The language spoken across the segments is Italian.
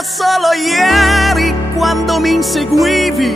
Solo ieri quando mi inseguivi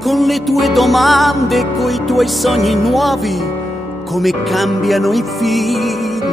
con le tue domande e coi tuoi sogni nuovi, come cambiano i figli.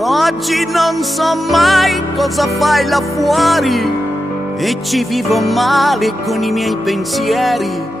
Oggi non so mai cosa fai là fuori e ci vivo male con i miei pensieri.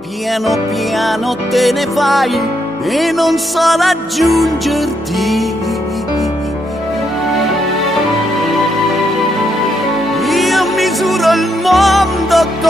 Piano piano te ne vai e non so raggiungerti.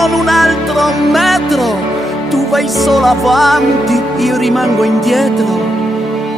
Con un altro metro, tu vai solo avanti, io rimango indietro.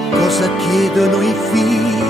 Cosa chiedono i figli?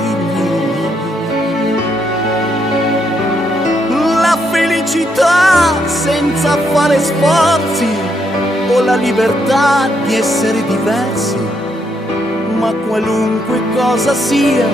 La felicità senza fare sforzi o la libertà di essere diversi. Ma qualunque cosa sia,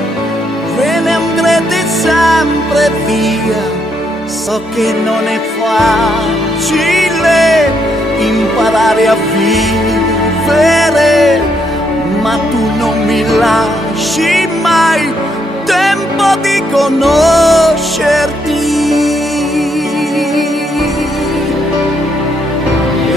ve ne andrete sempre via. So che non è facile vivere, ma tu non mi lasci mai tempo di conoscerti.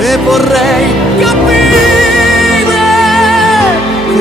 E vorrei capire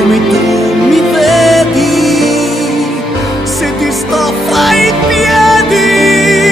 come tu mi vedi, se ti sto fra i piedi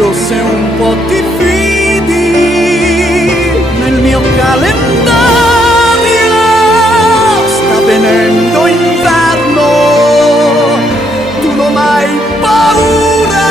o se un po' ti fidi sta venendo inverno tu non hai paura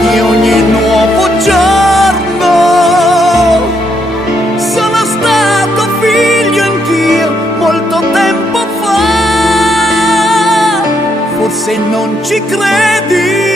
di ogni nuovo giorno. Sono stato figlio anch'io molto tempo fa. Forse non ci credi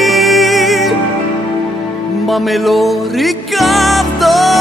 ma me lo ricordo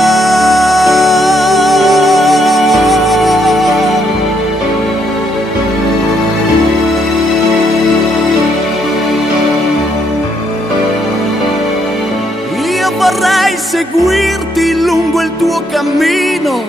vorrei seguirti lungo il tuo cammino,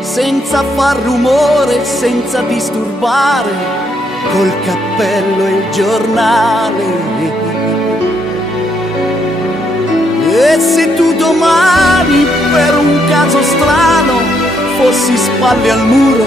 senza far rumore, senza disturbare, col cappello e il giornale. E se tu domani, per un caso strano, fossi spalle al muro,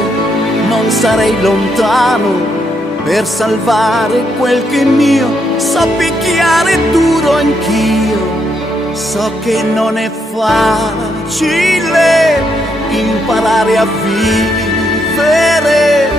non sarei lontano per salvare quel che è mio, so picchiare duro anch'io. So che non è facile imparare a vivere,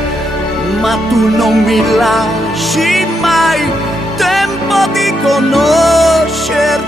ma tu non mi lasci mai tempo di conoscerti.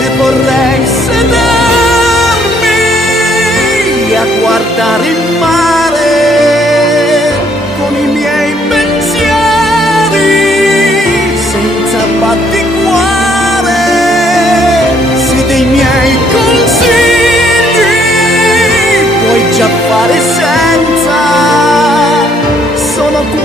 E vorrei sedermi a guardare il mare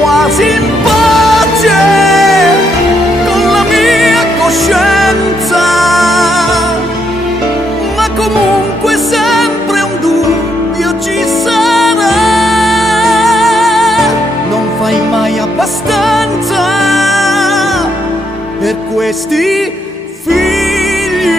quasi in pace con la mia coscienza, ma comunque sempre un dubbio ci sarà, non fai mai abbastanza per questi figli.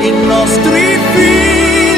I nostri figli.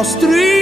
Nostri